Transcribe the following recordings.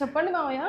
చెప్పండి మావయ్య.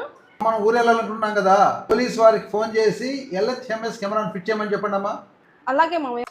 మనం ఊరు వెళ్ళాలనుకుంటున్నాం కదా పోలీస్ వారికి ఫోన్ చేసి ఎల్హెచ్ఎంఎస్ కెమెరాను ఫిట్ చేయమని చెప్పండి అమ్మా. అలాగే మావయ్య.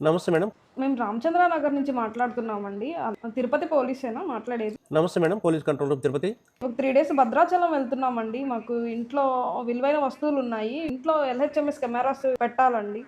నమస్తే మేడం. మేము రామచంద్ర నగర్ నుంచి మాట్లాడుతున్నామండి. తిరుపతి పోలీసేనా? మాట్లాడేది. నమస్తే madam police control room Tirupati. ఒక త్రీ డేస్ భద్రాచలం వెళ్తున్నామండి. మాకు ఇంట్లో విలువైన వస్తువులు ఉన్నాయి. ఇంట్లో ఎల్హెచ్ఎంఎస్ కెమెరాస్ పెట్టాలండి.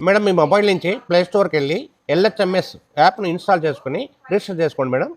మేడం మీ మొబైల్ నుంచి ప్లే స్టోర్కి వెళ్ళి ఎల్హెచ్ఎంఎస్ యాప్ను ఇన్స్టాల్ చేసుకుని రిజిస్టర్ చేసుకోండి మేడం.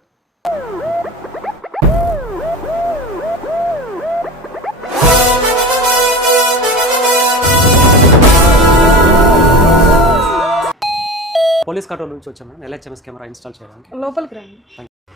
పోలీస్ కంట్రోల్ నుంచి వచ్చాం మేడం. ఎల్హెచ్ఎంఎస్ కెమెరా ఇన్స్టాల్ చేయడానికి. లోపలికి రండి.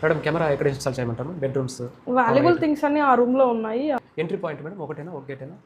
మేడం కెమెరా ఎక్కడ ఇన్స్టాల్ చేయమంటారు? బెడ్రూమ్స్ వాల్యుబుల్ థింగ్స్ అన్ని ఆ రూమ్లో ఉన్నాయి. ఎంట్రీ పాయింట్ మేడం ఒకటేనా ఒక గేటేనా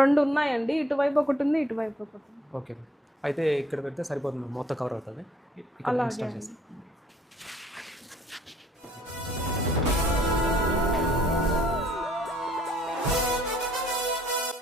రెండు ఉన్నాయండి. ఇటువైపు ఒకటి ఉంది ఇటువైపు ఒకటి ఓకే అయితే ఇక్కడ పెడితే సరిపోతుంది. మొత్తం కవర్ అవుతుంది. అలాగే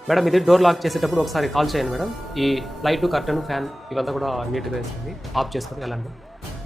మేడం ఇది డోర్ లాక్ చేసేటప్పుడు ఒకసారి కాల్ చేయండి మేడం. ఈ లైట్ కర్టన్ ఫ్యాన్ ఇవంతా కూడా నీట్గా వేసుకొని ఆఫ్ చేసుకొని వెళ్ళండి.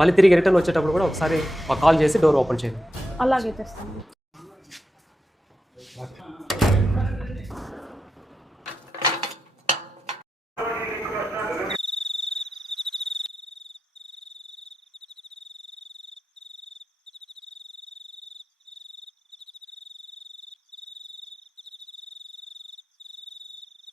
మళ్ళీ తిరిగి రిటర్న్ వచ్చేటప్పుడు కూడా ఒకసారి కాల్ చేసి డోర్ ఓపెన్ చేయండి. అలాగే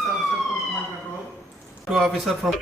తెస్తాను Two officer from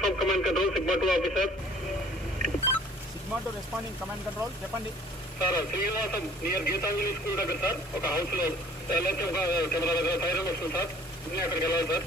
sigma two responding command control చెప్పండి. Sir Srinivasam near Geethanjali school దగ్గర సార్ ఒక హౌస్లో. వెళ్ళొచ్చి ఒక కెమెరా దగ్గర ఫైర్ వస్తుంది సార్ నేను అక్కడికి వెళ్ళాలి సార్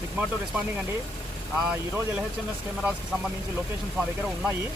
సిగ్మా టు రెస్పాండింగ్ అండి. ఆ, ఈరోజు ఎల్హెచ్ఎంఎస్ కెమెరాస్కి సంబంధించి లొకేషన్స్ మా దగ్గర ఉన్నాయి.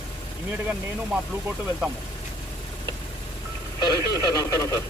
ఇమీడియట్గా నేను మా బ్లూ కోట్ వెళ్తాము. సార్ సార్ నమస్కారం సార్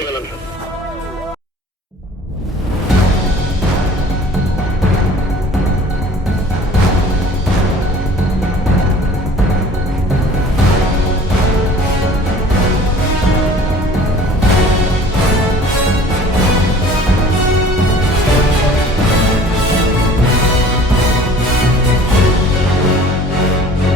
వెళ్ళాలి సార్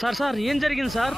సార్ సార్ ఏం జరిగింది sir?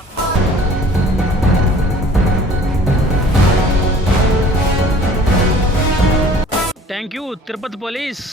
Thank you Tirupati police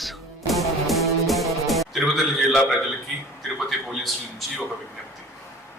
Tirupati జిల్లా ప్రజలకి తిరుపతి పోలీసుల నుంచి ఒక విజ్ఞప్తి.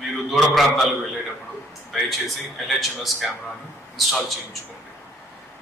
మీరు దూర ప్రాంతాలకు వెళ్ళేటప్పుడు దయచేసి ఎల్హెచ్ఎంఎస్ కెమెరాను ఇన్స్టాల్ చేయించుకోండి.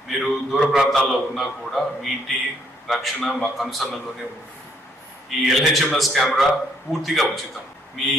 మీరు దూర ప్రాంతాల్లో ఉన్నా కూడా మీ ఇంటి రక్షణ మా కనుసన్నలోనే ఉంటుంది ఈ ఎల్హెచ్ఎంఎస్ కెమెరా పూర్తిగా ఉచితం. మీ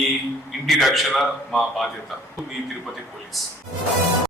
ఇంటి రక్షణ మా బాధ్యత. మీ తిరుపతి పోలీస్.